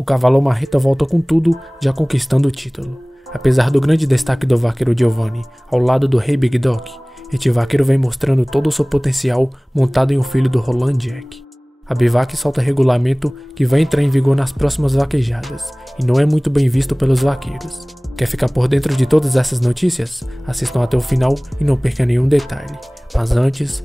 O cavalo Marreta volta com tudo, já conquistando o título. Apesar do grande destaque do vaqueiro Giovanni ao lado do rei Big Dog, este vaqueiro vem mostrando todo o seu potencial montado em um filho do Roland Jack. A Bivac solta regulamento que vai entrar em vigor nas próximas vaquejadas e não é muito bem visto pelos vaqueiros. Quer ficar por dentro de todas essas notícias? Assistam até o final e não perca nenhum detalhe. Mas antes,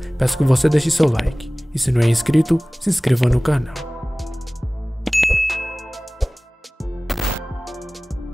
peço que você deixe seu like e se não é inscrito, se inscreva no canal.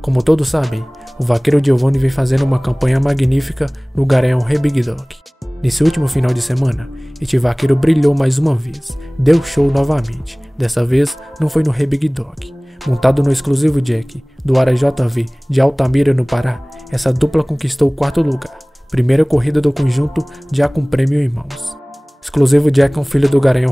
Como todos sabem, o vaqueiro Giovanni vem fazendo uma campanha magnífica no Garanhão Rei Big Dog. Nesse último final de semana, este vaqueiro brilhou mais uma vez, deu show novamente. Dessa vez, não foi no Rei Big Dog. Montado no exclusivo Jack do ARJV de Altamira, no Pará, essa dupla conquistou o quarto lugar, primeira corrida do conjunto já com prêmio em mãos. Exclusivo Jack é um filho do garanhão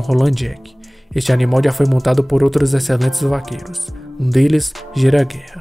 Roland Jack. Este animal já foi montado por outros excelentes vaqueiros, um deles, Gira Guerra.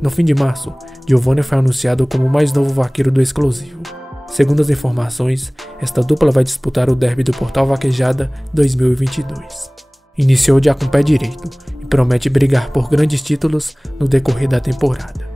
No fim de março, Giovanni foi anunciado como o mais novo vaqueiro do exclusivo. Segundo as informações, esta dupla vai disputar o derby do Portal Vaquejada 2022. Iniciou já com pé direito e promete brigar por grandes títulos no decorrer da temporada.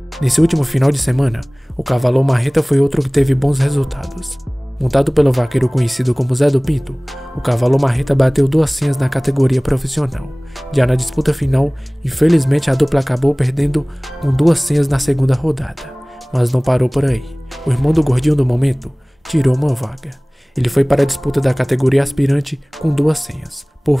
Nesse último final de semana, o cavalo Marreta foi outro que teve bons resultados. Montado pelo vaqueiro conhecido como Zé do Pinto, o cavalo Marreta bateu duas senhas na categoria profissional. Já na disputa final, infelizmente a dupla acabou perdendo com duas senhas na segunda rodada. Mas não parou por aí. O irmão do gordinho do momento tirou uma vaga. Ele foi para a disputa da categoria aspirante com duas senhas. Por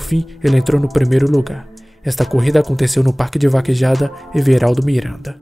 fim, ele entrou no primeiro lugar. Esta corrida aconteceu no Parque de Vaquejada Everaldo Miranda.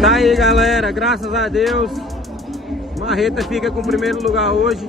Tá aí galera, graças a Deus, Marreta fica com o primeiro lugar hoje,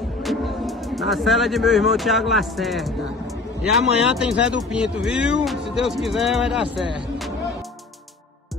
na cela de meu irmão Thiago Lacerda. E amanhã tem Zé do Pinto, viu? Se Deus quiser vai dar certo.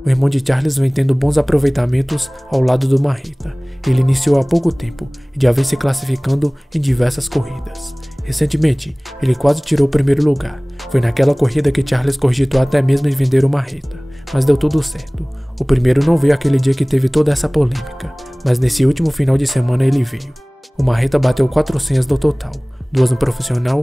O irmão de Charles vem tendo bons aproveitamentos ao lado do Marreta. Ele iniciou há pouco tempo e já vem se classificando em diversas corridas. Recentemente, ele quase tirou o primeiro lugar. Foi naquela corrida que Charles cogitou até mesmo em vender o Marreta, mas deu tudo certo. O primeiro não veio aquele dia que teve toda essa polêmica, mas nesse último final de semana ele veio. O Marreta bateu 400 do total, duas no profissional,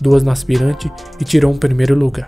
duas no aspirante e tirou um primeiro lugar.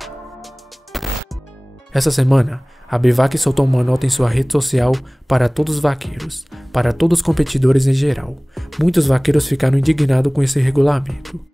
Essa semana, a Bivac soltou uma nota em sua rede social para todos os vaqueiros, para todos os competidores em geral. Muitos vaqueiros ficaram indignados com esse regulamento.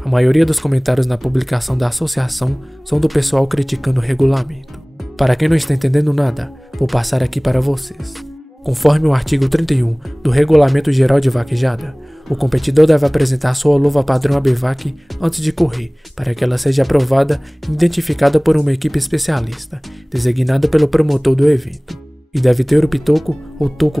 A maioria dos comentários na publicação da associação são do pessoal criticando o regulamento. Para quem não está entendendo nada, vou passar aqui para vocês. Conforme o artigo 31 do Regulamento Geral de Vaquejada, o competidor deve apresentar sua luva padrão ABVAC antes de correr, para que ela seja aprovada e identificada por uma equipe especialista, designada pelo promotor do evento. E deve ter o pitoco, ou toco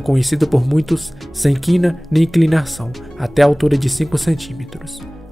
conhecido por muitos, sem quina nem inclinação, até a altura de 5 cm,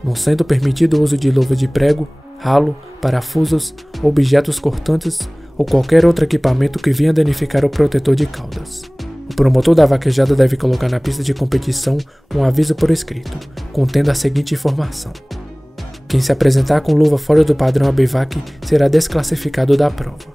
não sendo permitido o uso de luva de prego, ralo, parafusos, objetos cortantes ou qualquer outro equipamento que venha danificar o protetor de caudas. O promotor da vaquejada deve colocar na pista de competição um aviso por escrito, contendo a seguinte informação: Quem se apresentar com luva fora do padrão ABVAC será desclassificado da prova.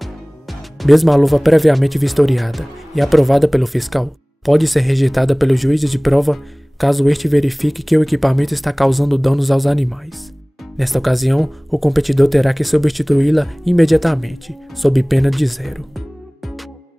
Mesmo a luva previamente vistoriada e aprovada pelo fiscal, pode ser rejeitada pelo juiz de prova caso este verifique que o equipamento está causando danos aos animais. Nesta ocasião, o competidor terá que substituí-la imediatamente, sob pena de zero.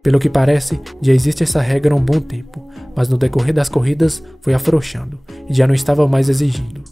Pelo que parece, já existe essa regra há um bom tempo, mas no decorrer das corridas foi afrouxando e já não estava mais exigindo.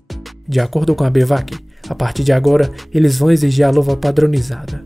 De acordo com a BVAC, a partir de agora eles vão exigir a luva padronizada.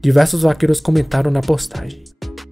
Diversos vaqueiros comentaram na postagem.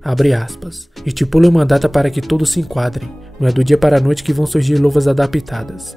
Abre aspas. Estipula uma data para que todos se enquadrem. Não é do dia para a noite que vão surgir luvas adaptadas.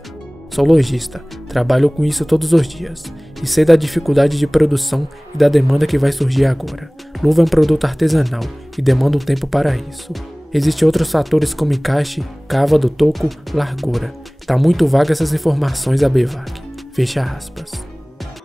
Sou lojista, trabalho com isso todos os dias e sei da dificuldade de produção e da demanda que vai surgir agora. Luva é um produto artesanal e demanda um tempo para isso. Existem outros fatores como encaixe, cava do toco, largura. Tá muito vaga essas informações a BVAC. Fecha aspas.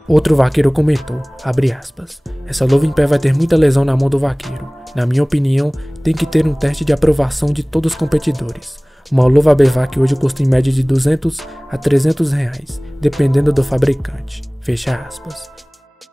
Outro vaqueiro comentou, abre aspas, essa luva em pé vai ter muita lesão na mão do vaqueiro. Na minha opinião, tem que ter um teste de aprovação de todos os competidores. Uma luva BVAC hoje custa em média de 200 a 300 reais, dependendo do fabricante. Fecha aspas.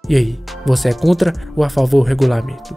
E aí, você é contra ou a favor do regulamento?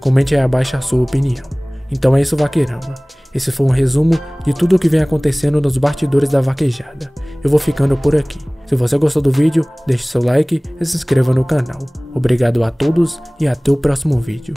Comente aí abaixo a sua opinião. Então é isso, vaqueirama. Esse foi um resumo de tudo o que vem acontecendo nos bastidores da vaquejada. Eu vou ficando por aqui. Se você gostou do vídeo, deixe seu like e se inscreva no canal. Obrigado a todos e até o próximo vídeo.